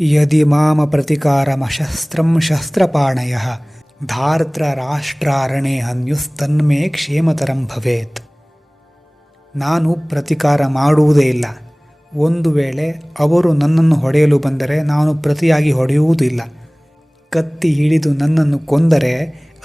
ಯದಿ ಮಾಮ ಪ್ರತಿಕಾರಮಶಸ್ತ್ರಂ ಶಸ್ತ್ರಪಾಣಯ ಧಾರ್ತ್ರ ರಾಷ್ಟ್ರಾರಣೆ ಅನ್ಯುಸ್ತನ್ಮೇ ಕ್ಷೇಮತರಂ ಭವೇತ್ ನಾನು ಪ್ರತಿಕಾರ ಮಾಡುವುದೇ ಇಲ್ಲ। ಒಂದು ವೇಳೆ ಅವರು ನನ್ನನ್ನು ಹೊಡೆಯಲು ಬಂದರೆ ನಾನು ಪ್ರತಿಯಾಗಿ ಹೊಡೆಯುವುದಿಲ್ಲ ಕತ್ತಿ ಹಿಡಿದು ನನ್ನನ್ನು ಕೊಂದರೆ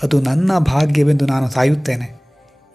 ಅದು ನನ್ನ ಭಾಗ್ಯವೆಂದು ನಾನು ಸಾಯುತ್ತೇನೆ।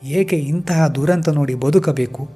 ಏಕೆ ಇಂತಹ ದುರಂತ ನೋಡಿ ಬದುಕಬೇಕು?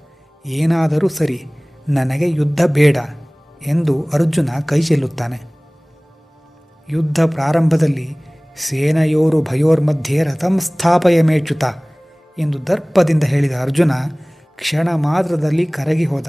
ಏನಾದರೂ ಸರಿ, ನನಗೆ ಯುದ್ಧ ಬೇಡ। ಎಂದು ಅರ್ಜುನ ಕೈ ಚೆಲ್ಲುತ್ತಾನೆ ಯುದ್ಧ ಪ್ರಾರಂಭದಲ್ಲಿ ಸೇನೆಯೋರು ಭಯೋರ್ಮಧ್ಯೆ ರಥಂ ಸ್ಥಾಪಯ ಮೇಚುತ ಎಂದು ದರ್ಪದಿಂದ ಹೇಳಿದ ಅರ್ಜುನ ಕ್ಷಣ ಮಾತ್ರದಲ್ಲಿ ಕರಗಿ ಹೋದ.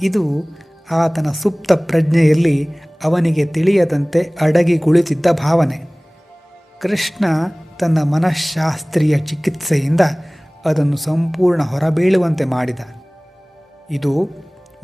ಇದು ಆತನ ಸುಪ್ತ ಪ್ರಜ್ಞೆಯಲ್ಲಿ ಅವನಿಗೆ ತಿಳಿಯದಂತೆ ಅಡಗಿ ಕುಳಿತಿದ್ದ ಭಾವನೆ. ಕೃಷ್ಣ ತನ್ನ ಮನಃಶಾಸ್ತ್ರೀಯ ಚಿಕಿತ್ಸೆಯಿಂದ ಅದನ್ನು ಸಂಪೂರ್ಣ ಹೊರಬೀಳುವಂತೆ ಮಾಡಿದ. ಇದು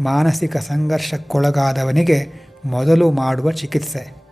ಮಾನಸಿಕ ಸಂಘರ್ಷಕ್ಕೊಳಗಾದವನಿಗೆ ಮೊದಲು ಮಾಡುವ ಚಿಕಿತ್ಸೆ.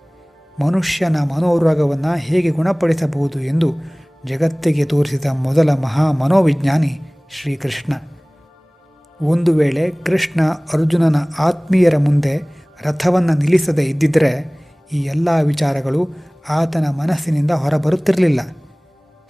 ಮನುಷ್ಯನ ಮನೋರೋಗವನ್ನು ಹೇಗೆ ಗುಣಪಡಿಸಬಹುದು ಎಂದು ಜಗತ್ತಿಗೆ ತೋರಿಸಿದ ಮೊದಲ ಮಹಾ ಮನೋವಿಜ್ಞಾನಿ ಶ್ರೀಕೃಷ್ಣ. ಒಂದು ವೇಳೆ ಕೃಷ್ಣ ಅರ್ಜುನನ ಆತ್ಮೀಯರ ಮುಂದೆ ರಥವನ್ನು ನಿಲ್ಲಿಸದೇ ಇದ್ದಿದ್ದರೆ ಈ ಎಲ್ಲ ವಿಚಾರಗಳು ಆತನ ಮನಸ್ಸಿನಿಂದ ಹೊರಬರುತ್ತಿರಲಿಲ್ಲ.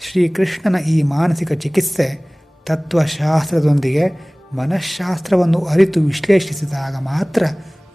ಶ್ರೀಕೃಷ್ಣನ ಈ ಮಾನಸಿಕ ಚಿಕಿತ್ಸೆ ತತ್ವಶಾಸ್ತ್ರದೊಂದಿಗೆ ಮನಃಶಾಸ್ತ್ರವನ್ನು ಅರಿತು ವಿಶ್ಲೇಷಿಸಿದಾಗ ಮಾತ್ರ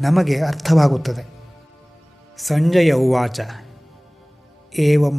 ನಮಗೆ ಅರ್ಥವಾಗುತ್ತದೆ. ಸಂಜಯ ಉವಾಚ. ಏವ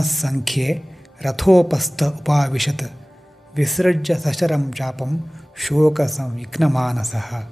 ಸಂಖ್ಯೆ ರಥೋಪಸ್ಥ ಉಪಾವಿಶತ್. ವಿಸೃಜ್ಯ ಸಶರಂ ಚಾಪಂ ಶೋಕ ಸಂವಿಘ್ನಮಾನಸಃ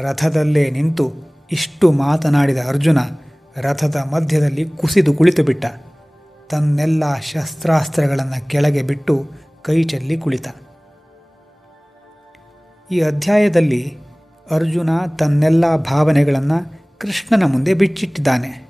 ರಥದಲ್ಲೇ ನಿಂತು ಇಷ್ಟು ಮಾತನಾಡಿದ ಅರ್ಜುನ ರಥದ ಮಧ್ಯದಲ್ಲಿ ಕುಸಿದು ಬಿಟ್ಟ ತನ್ನೆಲ್ಲ ಶಸ್ತ್ರಾಸ್ತ್ರಗಳನ್ನು ಕೆಳಗೆ ಬಿಟ್ಟು ಕೈ ಚೆಲ್ಲಿ ಕುಳಿತ. ಈ ಅಧ್ಯಾಯದಲ್ಲಿ ಅರ್ಜುನ ತನ್ನೆಲ್ಲ ಭಾವನೆಗಳನ್ನು ಕೃಷ್ಣನ ಮುಂದೆ ಬಿಚ್ಚಿಟ್ಟಿದ್ದಾನೆ.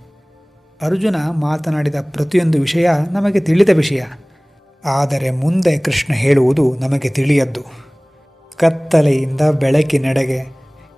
ಅರ್ಜುನ ಮಾತನಾಡಿದ ಪ್ರತಿಯೊಂದು ವಿಷಯ ನಮಗೆ ತಿಳಿದ ವಿಷಯ. ಆದರೆ ಮುಂದೆ ಕೃಷ್ಣ ಹೇಳುವುದು ನಮಗೆ ತಿಳಿಯದ್ದು. ಕತ್ತಲೆಯಿಂದ ಬೆಳಕಿನೆಡೆಗೆ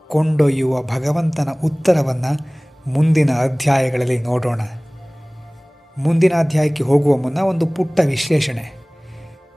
ಕೊಂಡೊಯ್ಯುವ ಭಗವಂತನ ಉತ್ತರವನ್ನು ಮುಂದಿನ ಅಧ್ಯಾಯಗಳಲ್ಲಿ ನೋಡೋಣ. ಮುಂದಿನ ಅಧ್ಯಾಯಕ್ಕೆ ಹೋಗುವ ಮುನ್ನ ಒಂದು ಪುಟ್ಟ ವಿಶ್ಲೇಷಣೆ.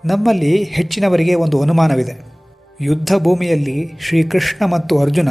ನಮ್ಮಲ್ಲಿ ಹೆಚ್ಚಿನವರಿಗೆ ಒಂದು ಅನುಮಾನವಿದೆ. ಯುದ್ಧ ಭೂಮಿಯಲ್ಲಿ ಶ್ರೀಕೃಷ್ಣ ಮತ್ತು ಅರ್ಜುನ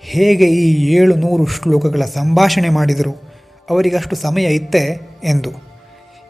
ಹೇಗೆ ಈ ಏಳು ನೂರು ಶ್ಲೋಕಗಳ ಸಂಭಾಷಣೆ ಮಾಡಿದರು, ಅವರಿಗಷ್ಟು ಸಮಯ ಇತ್ತೆ ಎಂದು.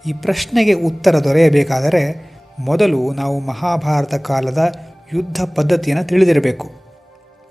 ಈ ಪ್ರಶ್ನೆಗೆ ಉತ್ತರ ದೊರೆಯಬೇಕಾದರೆ ಮೊದಲು ನಾವು ಮಹಾಭಾರತ ಕಾಲದ ಯುದ್ಧ ಪದ್ಧತಿಯನ್ನು ತಿಳಿದಿರಬೇಕು.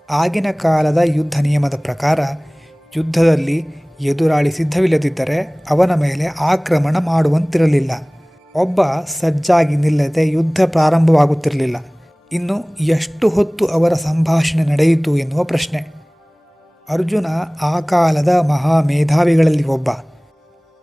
ಆಗಿನ ಕಾಲದ ಯುದ್ಧ ನಿಯಮದ ಪ್ರಕಾರ ಯುದ್ಧದಲ್ಲಿ ಎದುರಾಳಿ ಸಿದ್ಧವಿಲ್ಲದಿದ್ದರೆ ಅವನ ಮೇಲೆ ಆಕ್ರಮಣ ಮಾಡುವಂತಿರಲಿಲ್ಲ. ಒಬ್ಬ ಸಜ್ಜಾಗಿ ನಿಲ್ಲದೆ ಯುದ್ಧ ಪ್ರಾರಂಭವಾಗುತ್ತಿರಲಿಲ್ಲ. ಇನ್ನು ಎಷ್ಟು ಹೊತ್ತು ಅವರ ಸಂಭಾಷಣೆ ನಡೆಯಿತು ಎನ್ನುವ ಪ್ರಶ್ನೆ. ಅರ್ಜುನ ಆ ಕಾಲದ ಮಹಾ ಮೇಧಾವಿಗಳಲ್ಲಿ ಒಬ್ಬ.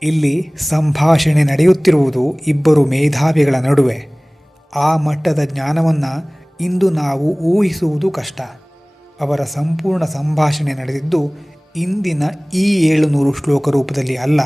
ಇಲ್ಲಿ ಸಂಭಾಷಣೆ ನಡೆಯುತ್ತಿರುವುದು ಇಬ್ಬರು ಮೇಧಾವಿಗಳ ನಡುವೆ. ಆ ಮಟ್ಟದ ಜ್ಞಾನವನ್ನು ಇಂದು ನಾವು ಊಹಿಸುವುದು ಕಷ್ಟ. ಅವರ ಸಂಪೂರ್ಣ ಸಂಭಾಷಣೆ ನಡೆದಿದ್ದು ಇಂದಿನ ಈ ಏಳುನೂರು ಶ್ಲೋಕ ರೂಪದಲ್ಲಿ ಅಲ್ಲ.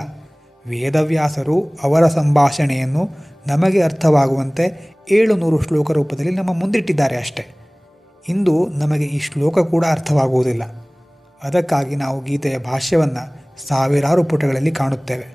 ವೇದವ್ಯಾಸರು ಅವರ ಸಂಭಾಷಣೆಯನ್ನು ನಮಗೆ ಅರ್ಥವಾಗುವಂತೆ ಏಳುನೂರು ಶ್ಲೋಕ ರೂಪದಲ್ಲಿ ನಮ್ಮ ಮುಂದಿಟ್ಟಿದ್ದಾರೆ ಅಷ್ಟೆ. ಇಂದು ನಮಗೆ ಈ ಶ್ಲೋಕ ಕೂಡ ಅರ್ಥವಾಗುವುದಿಲ್ಲ. ಅದಕ್ಕಾಗಿ ನಾವು ಗೀತೆಯ ಭಾಷ್ಯವನ್ನು ಸಾವಿರಾರು ಪುಟಗಳಲ್ಲಿ ಕಾಣುತ್ತೇವೆ.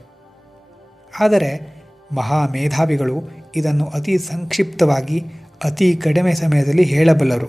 ಆದರೆ ಮಹಾ ಮೇಧಾವಿಗಳು ಇದನ್ನು ಅತಿ ಸಂಕ್ಷಿಪ್ತವಾಗಿ ಅತಿ ಕಡಿಮೆ ಸಮಯದಲ್ಲಿ ಹೇಳಬಲ್ಲರು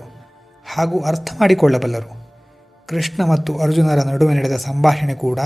ಹಾಗೂ ಅರ್ಥ ಮಾಡಿಕೊಳ್ಳಬಲ್ಲರು. ಕೃಷ್ಣ ಮತ್ತು ಅರ್ಜುನರ ನಡುವೆ ನಡೆದ ಸಂಭಾಷಣೆ ಕೂಡ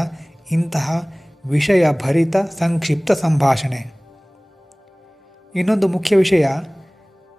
ಇಂತಹ ವಿಷಯ ಭರಿತ ಸಂಕ್ಷಿಪ್ತ ಸಂಭಾಷಣೆ. ಇನ್ನೊಂದು ಮುಖ್ಯ ವಿಷಯ,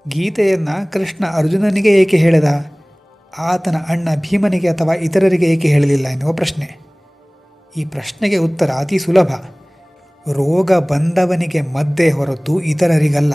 ಗೀತೆಯನ್ನು ಕೃಷ್ಣ ಅರ್ಜುನನಿಗೆ ಏಕೆ ಹೇಳಿದ? ಆತನ ಅಣ್ಣ ಭೀಮನಿಗೆ ಅಥವಾ ಇತರರಿಗೆ ಏಕೆ ಹೇಳಲಿಲ್ಲ ಎನ್ನುವ ಪ್ರಶ್ನೆ. ಈ ಪ್ರಶ್ನೆಗೆ ಉತ್ತರ ಅತಿ ಸುಲಭ. ರೋಗ ಬಂದವನಿಗೆ ಮದ್ದೆ ಹೊರತು ಇತರರಿಗಲ್ಲ.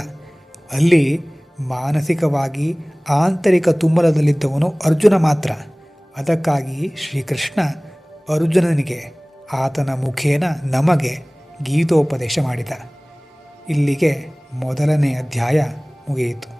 ಅಲ್ಲಿ ಮಾನಸಿಕವಾಗಿ ಆಂತರಿಕ ತುಮ್ಮಲದಲ್ಲಿದ್ದವನು ಅರ್ಜುನ ಮಾತ್ರ. ಅದಕ್ಕಾಗಿ ಶ್ರೀಕೃಷ್ಣ ಅರ್ಜುನನಿಗೆ ಆತನ ಮುಖೇನ ನಮಗೆ ಗೀತೋಪದೇಶ ಮಾಡಿದ. ಇಲ್ಲಿಗೆ ಮೊದಲನೇ ಅಧ್ಯಾಯ ಮುಗಿಯಿತು.